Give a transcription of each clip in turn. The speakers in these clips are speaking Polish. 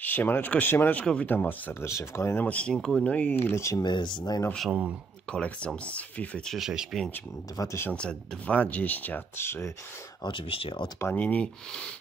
Siemaneczko, siemaneczko, witam Was serdecznie w kolejnym odcinku. No i lecimy z najnowszą kolekcją z FIFA 365 2023. Oczywiście od Panini.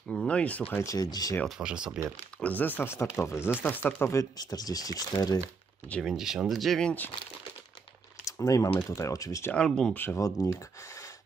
No i słuchajcie, dzisiaj otworzę sobie zestaw startowy. Zestaw startowy 44,99. No i mamy tutaj oczywiście album, przewodnik,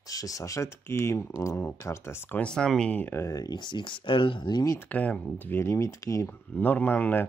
trzy saszetki, mm, kartę z końcami, y, XXL, limitkę, dwie limitki normalne,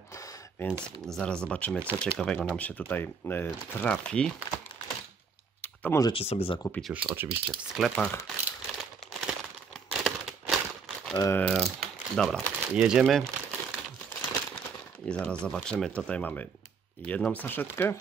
więc zaraz zobaczymy co ciekawego nam się tutaj y, trafi. To możecie sobie zakupić już oczywiście w sklepach. E, dobra, jedziemy i zaraz zobaczymy. Tutaj mamy jedną saszetkę.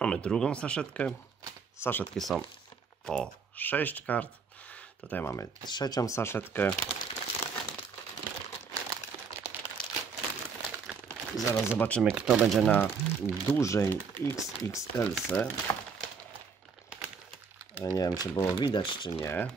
Mamy drugą saszetkę. Saszetki są po 6 kart. Tutaj mamy trzecią saszetkę. Zaraz zobaczymy, kto będzie na dużej XXL. -ce. Nie wiem, czy było widać, czy nie.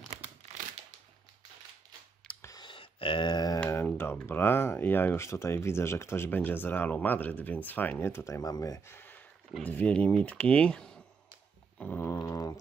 Eee, dobra, ja już tutaj widzę, że ktoś będzie z Realu Madryt, więc fajnie. Tutaj mamy dwie limitki.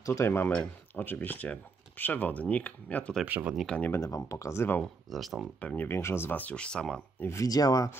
Tutaj mamy oczywiście przewodnik. Ja tutaj przewodnika nie będę Wam pokazywał. Zresztą pewnie większość z Was już sama widziała.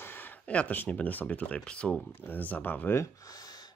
Ja też nie będę sobie tutaj psuł e, zabawy.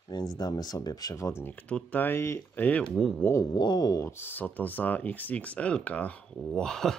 Więc damy sobie przewodnik tutaj. I, wow, wow, co to za XXL-ka? Wow.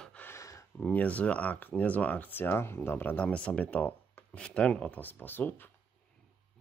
Niezła, ak niezła akcja. Dobra, damy sobie to w ten oto sposób.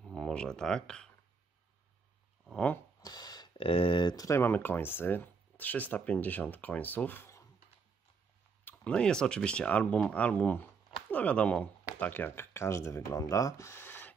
Może tak. O. Yy, tutaj mamy końsy. 350 końców. No i jest oczywiście album. Album, no wiadomo, tak jak każdy wygląda.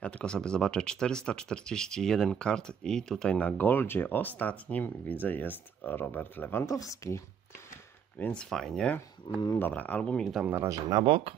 Ja tylko sobie zobaczę 441 kart i tutaj na goldzie ostatnim widzę jest Robert Lewandowski. Więc fajnie. Mm, dobra, albumik dam na razie na bok.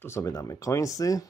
Tu sobie damy końsy.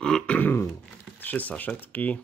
Trzy saszetki.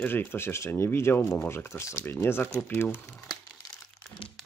Jeżeli ktoś jeszcze nie widział, bo może ktoś sobie nie zakupił.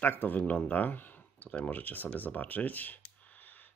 Tak to wygląda. Tutaj możecie sobie zobaczyć.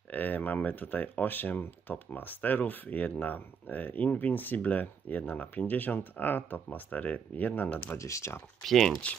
E, mamy tutaj 8 Top Masterów, jedna e, Invincible, jedna na 50, a Top Mastery jedna na 25.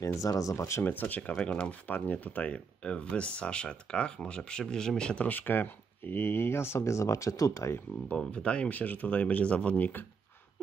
Więc zaraz zobaczymy, co ciekawego nam wpadnie tutaj w saszetkach. Może przybliżymy się troszkę i ja sobie zobaczę tutaj, bo wydaje mi się, że tutaj będzie zawodnik,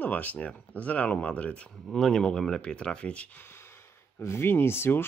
no właśnie, z Realu Madryt. No nie mogłem lepiej trafić. Vinicius.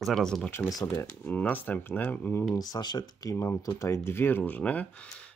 Zaraz zobaczymy sobie następne. Mm, saszetki mam tutaj dwie różne,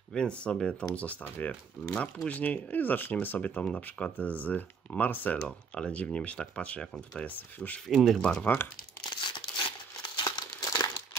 więc sobie tą zostawię na później i zaczniemy sobie tą na przykład z Marcelo. Ale dziwnie mi się tak patrzy, jak on tutaj jest już w innych barwach.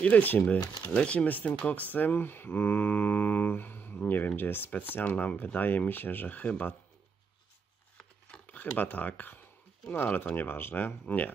I lecimy. Lecimy z tym koksem. Mm, nie wiem, gdzie jest specjalna. Wydaje mi się, że chyba chyba tak. No ale to nieważne. Nie.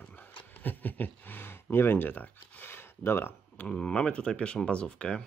nie będzie tak. Dobra. Mamy tutaj pierwszą bazówkę.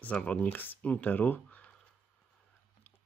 Zawodnik z Interu.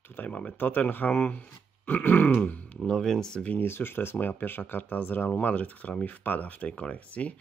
Tutaj mamy Tottenham. no więc Vinicius to jest moja pierwsza karta z Realu Madryt, która mi wpada w tej kolekcji.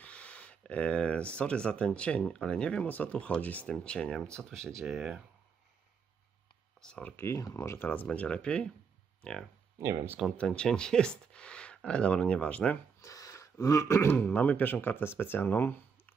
E, sorry za ten cień, ale nie wiem o co tu chodzi z tym cieniem. Co tu się dzieje? Sorki, może teraz będzie lepiej? Nie, nie wiem skąd ten cień jest, ale dobra, nieważne. Mamy pierwszą kartę specjalną,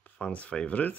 Fans Favorite.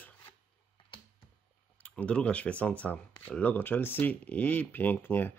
Druga świecąca logo Chelsea i pięknie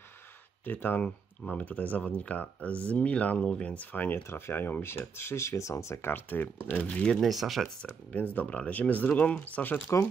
Tytan Mamy tutaj zawodnika z Milanu, więc fajnie trafiają mi się trzy świecące karty w jednej saszetce. Więc dobra, lecimy z drugą saszetką.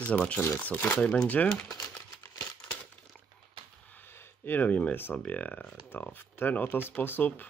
Zobaczymy, co tutaj będzie. I robimy sobie to w ten oto sposób.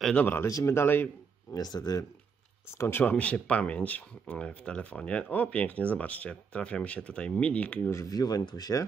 E, dobra, lecimy dalej. Niestety skończyła mi się pamięć w telefonie. O, pięknie, zobaczcie. Trafia mi się tutaj Milik już w Juventusie.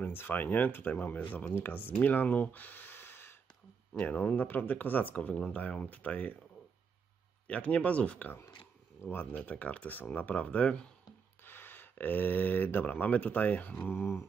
Więc fajnie. Tutaj mamy zawodnika z Milanu. Nie no, naprawdę kozacko wyglądają tutaj jak nie bazówka. Ładne te karty są, naprawdę. Yy, dobra, mamy tutaj mm,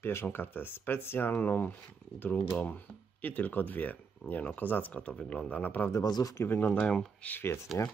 pierwszą kartę specjalną, drugą i tylko dwie Nie no, kozacko to wygląda. Naprawdę bazówki wyglądają świetnie.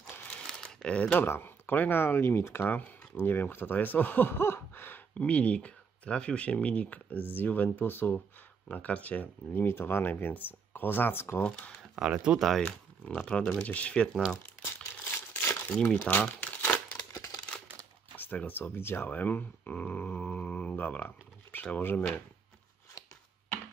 E, dobra, kolejna limitka. Nie wiem kto to jest. Ohoho, Milik. Trafił się Milik z Juventusu na karcie limitowanej, więc kozacko. Ale tutaj naprawdę będzie świetna limita. Z tego co widziałem. Mm, dobra, przełożymy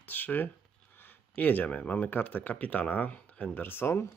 3 i jedziemy. Mamy kartę kapitana Henderson.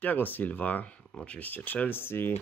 Thiago Silva, oczywiście Chelsea.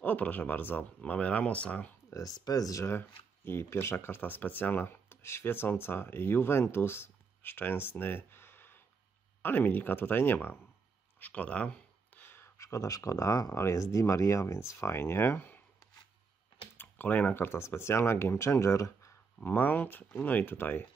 O, proszę bardzo, mamy Ramosa z PSG i pierwsza karta specjalna świecąca Juventus, szczęsny, ale Milika tutaj nie ma. Szkoda. Szkoda, szkoda, ale jest Di Maria, więc fajnie. Kolejna karta specjalna, Game Changer, Mount, no i tutaj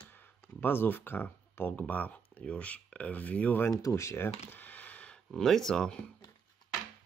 bazówka Pogba już w Juventusie. No i co?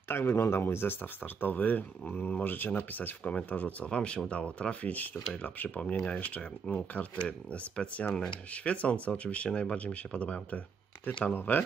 Tak wygląda mój zestaw startowy. Możecie napisać w komentarzu, co Wam się udało trafić. Tutaj dla przypomnienia jeszcze karty specjalne, świecące. Oczywiście najbardziej mi się podobają te tytanowe.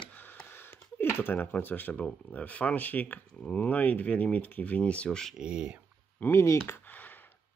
I tutaj na końcu jeszcze był fansik. No i dwie limitki Vinicius i Milik.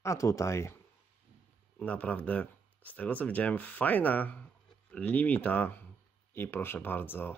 A tutaj naprawdę z tego co widziałem fajna limita i proszę bardzo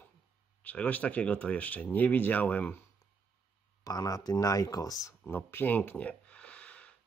czegoś takiego to jeszcze nie widziałem Panathinaikos no pięknie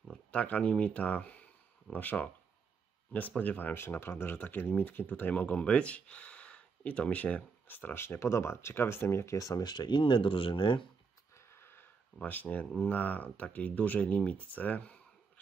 no taka limita no szok nie spodziewałem się naprawdę, że takie limitki tutaj mogą być i to mi się strasznie podoba. Ciekawy jestem jakie są jeszcze inne drużyny właśnie na takiej dużej limitce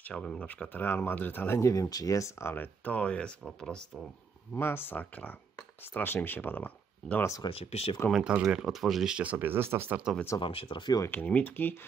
Chciałbym na przykład Real Madryt, ale nie wiem czy jest, ale to jest po prostu masakra. Strasznie mi się podoba. Dobra, słuchajcie, piszcie w komentarzu, jak otworzyliście sobie zestaw startowy, co Wam się trafiło, jakie limitki.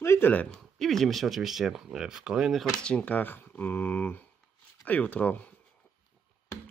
No i tyle. I widzimy się oczywiście w kolejnych odcinkach. Mm, a jutro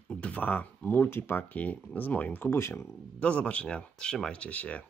dwa multipaki z moim kubusiem. Do zobaczenia. Trzymajcie się.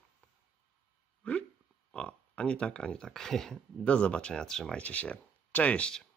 O, ani tak, ani tak. Do zobaczenia. Trzymajcie się. Cześć!